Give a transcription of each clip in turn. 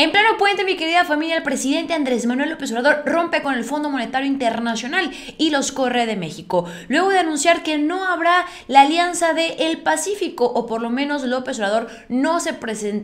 En puente, mi querida familia, el presidente Andrés Manuel López Obrador rompe con el Fondo Monetario Internacional y los corre de México, luego de anunciar que no habrá la alianza de Pacífico, o por lo menos López Obrador no se,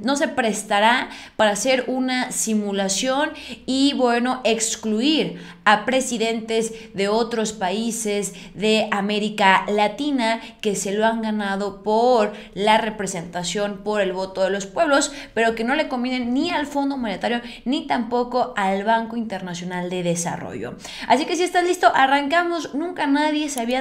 no se prestará para hacer una simulación y, bueno, excluir a presidentes de otros países de América Latina que se lo han ganado por la representación, por el voto de los pueblos, pero que no le convienen ni al Fondo Monetario ni tampoco al Banco Internacional de Desarrollo. Así que si estás listo, arrancamos. Nunca nadie se había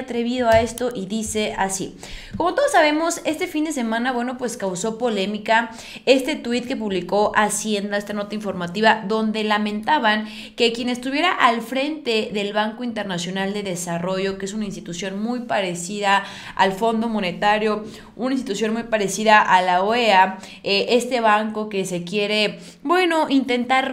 atrevido a esto y dice así. Como todos sabemos, este fin de semana, bueno, pues causó polémica este tuit que publicó Hacienda, esta nota informativa, donde lamentaban que quien estuviera al frente del Banco Internacional de Desarrollo, que es una institución muy parecida al Fondo Monetario, una institución muy parecida a la OEA, eh, este banco que se quiere bueno, intentar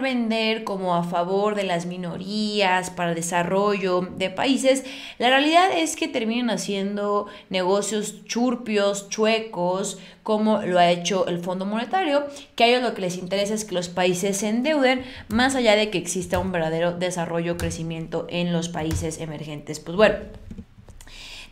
vender como a favor de las minorías, para el desarrollo de países, la realidad es que terminan haciendo negocios churpios, chuecos, como lo ha hecho el Fondo Monetario, que a ellos lo que les interesa es que los países se endeuden, más allá de que exista un verdadero desarrollo, crecimiento en los países emergentes. Pues bueno.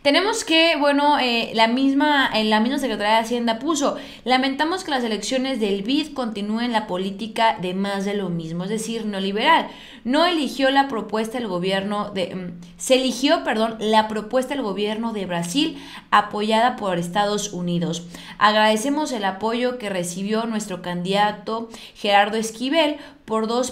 Tenemos que, bueno, eh, la misma, en la misma Secretaría de Hacienda puso, lamentamos que las elecciones del BID continúen la política de más de lo mismo, es decir, neoliberal. No eligió la propuesta del gobierno de, mm, se eligió, perdón, la propuesta del gobierno de Brasil apoyada por Estados Unidos. Agradecemos el apoyo que recibió nuestro candidato Gerardo Esquivel por dos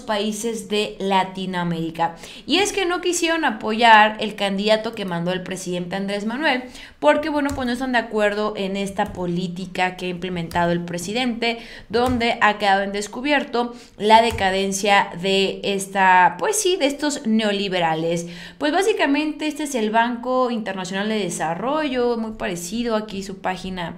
países de Latinoamérica. Y es que no quisieron apoyar el candidato que mandó el presidente Andrés Manuel, porque bueno, pues no están de acuerdo en esta política que ha implementado el presidente, donde ha quedado en descubierto la decadencia de esta, pues sí, de estos neoliberales. Pues básicamente este es el Banco Internacional de Desarrollo, muy parecido aquí su página,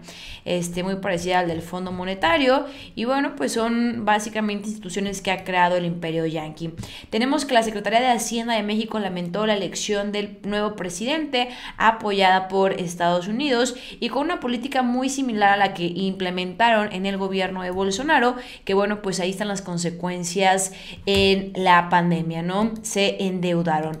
este, muy parecida al del Fondo Monetario, y bueno, pues son básicamente instituciones que creado el imperio yanqui. Tenemos que la Secretaría de Hacienda de México lamentó la elección del nuevo presidente apoyada por Estados Unidos y con una política muy similar a la que implementaron en el gobierno de Bolsonaro, que bueno, pues ahí están las consecuencias en la pandemia, ¿no? Se endeudaron.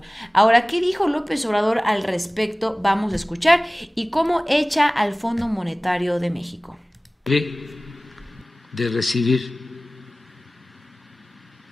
Ahora, ¿qué dijo López Obrador al respecto? Vamos a escuchar y cómo echa al Fondo Monetario de México. De recibir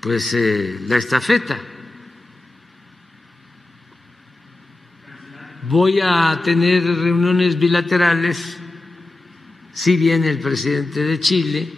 pues eh, la estafeta. Voy a tener reuniones bilaterales, si viene el presidente de Chile,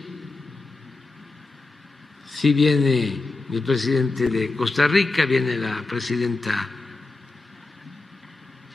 si viene el presidente de Costa Rica, viene la presidenta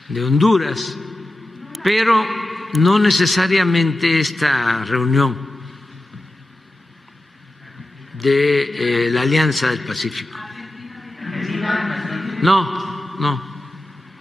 de Honduras, pero no necesariamente esta reunión de eh, la Alianza del Pacífico. No, no,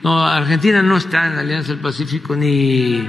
no, Argentina no está en la Alianza del Pacífico ni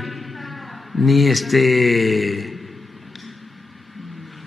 ni este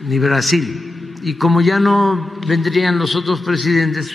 ni Brasil. Y como ya no vendrían los otros presidentes,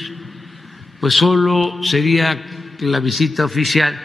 pues solo sería la visita oficial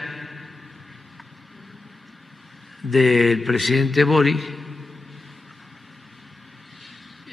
del presidente Boric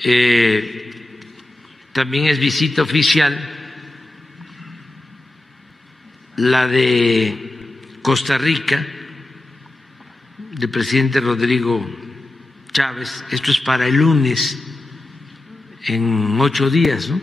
eh, también es visita oficial la de Costa Rica, del presidente Rodrigo Chávez. Esto es para el lunes, en ocho días, ¿no?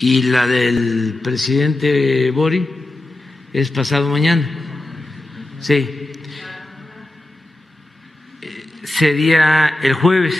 Y la del presidente Bori es pasado mañana. Sí. Eh, sería el jueves.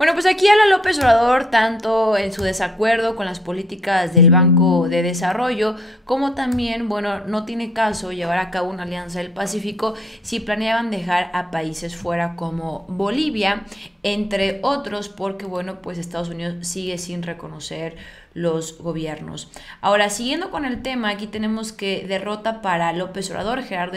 Bueno, pues aquí habla López Obrador tanto en su desacuerdo con las políticas del Banco de Desarrollo, como también, bueno, no tiene caso llevar a cabo una alianza del Pacífico si planeaban dejar a países fuera como Bolivia, entre otros, porque, bueno, pues Estados Unidos sigue sin reconocer los gobiernos. Ahora, siguiendo con el tema, aquí tenemos que derrota para López Obrador, Gerardo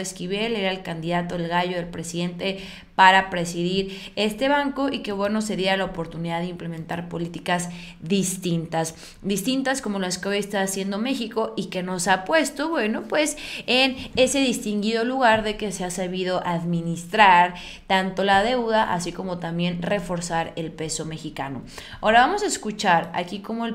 Esquivel era el candidato, el gallo del presidente para presidir este banco y que bueno, sería la oportunidad de implementar políticas distintas, distintas como las que hoy está haciendo México y que nos ha puesto, bueno, pues en ese distinguido lugar de que se ha sabido administrar tanto la deuda, así como también reforzar el peso mexicano. Ahora vamos a escuchar aquí como el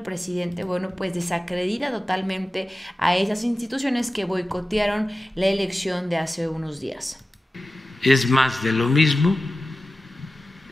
presidente, bueno, pues desacredita totalmente a esas instituciones que boicotearon la elección de hace unos días. Es más de lo mismo.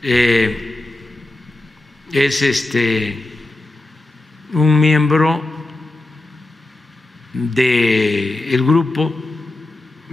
Eh, es este un miembro del el grupo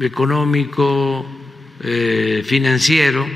económico eh, financiero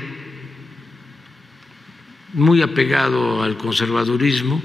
muy apegado al conservadurismo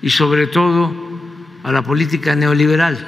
y sobre todo a la política neoliberal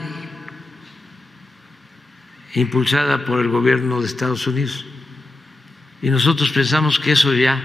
impulsada por el gobierno de Estados Unidos. Y nosotros pensamos que eso ya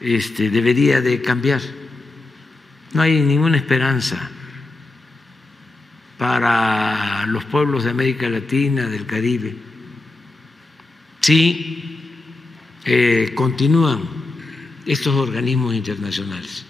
este, debería de cambiar. No hay ninguna esperanza para los pueblos de América Latina, del Caribe, si eh, continúan estos organismos internacionales.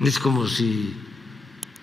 Es como si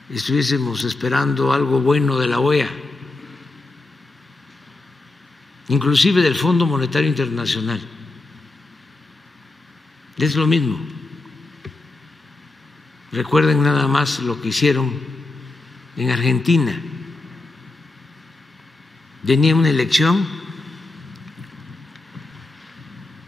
estuviésemos esperando algo bueno de la OEA, inclusive del Fondo Monetario Internacional. Es lo mismo. Recuerden nada más lo que hicieron en Argentina. Venía una elección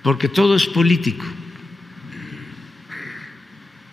porque todo es político.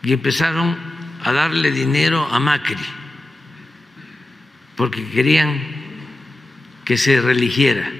Y empezaron a darle dinero a Macri, porque querían que se religiera.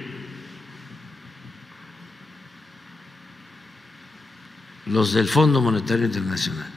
Los del Fondo Monetario Internacional.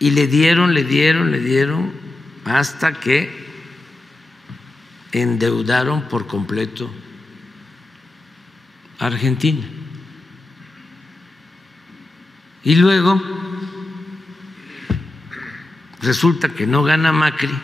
Y le dieron, le dieron, le dieron, hasta que endeudaron por completo a Argentina. Y luego resulta que no gana Macri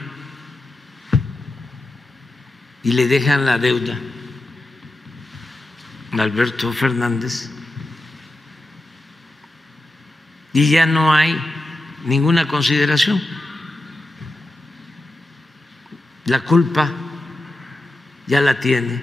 y le dejan la deuda a Alberto Fernández y ya no hay ninguna consideración. La culpa ya la tiene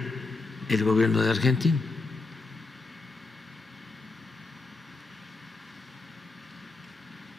el gobierno de Argentina.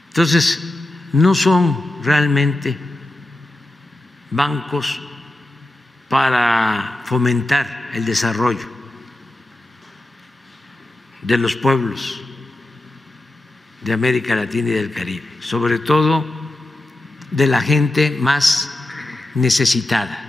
Entonces, no son realmente bancos para fomentar el desarrollo de los pueblos de América Latina y del Caribe, sobre todo de la gente más necesitada.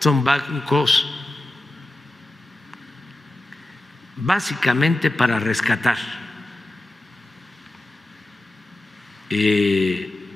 Son bancos básicamente para rescatar eh,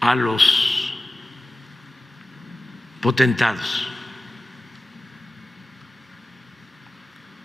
a los potentados.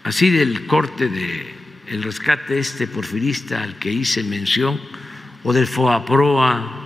Así del corte de el rescate este porfirista al que hice mención, o del FOAPROA,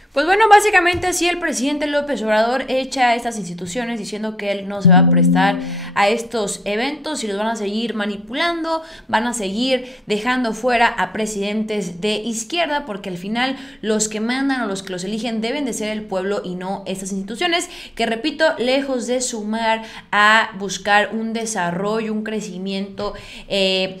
Pues bueno, básicamente así el presidente López Obrador echa a estas instituciones diciendo que él no se va a prestar a estos eventos y los van a seguir manipulando, van a seguir dejando fuera a presidentes de izquierda porque al final los que mandan o los que los eligen deben de ser el pueblo y no estas instituciones que repito, lejos de sumar a buscar un desarrollo, un crecimiento, eh,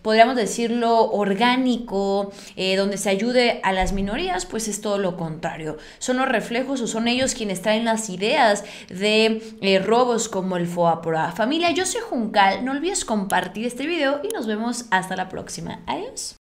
podríamos decirlo orgánico, eh, donde se ayude a las minorías, pues es todo lo contrario son los reflejos o son ellos quienes traen las ideas de eh, robos como el FOAPROA. Familia, yo soy Juncal, no olvides compartir este video y nos vemos hasta la próxima. Adiós.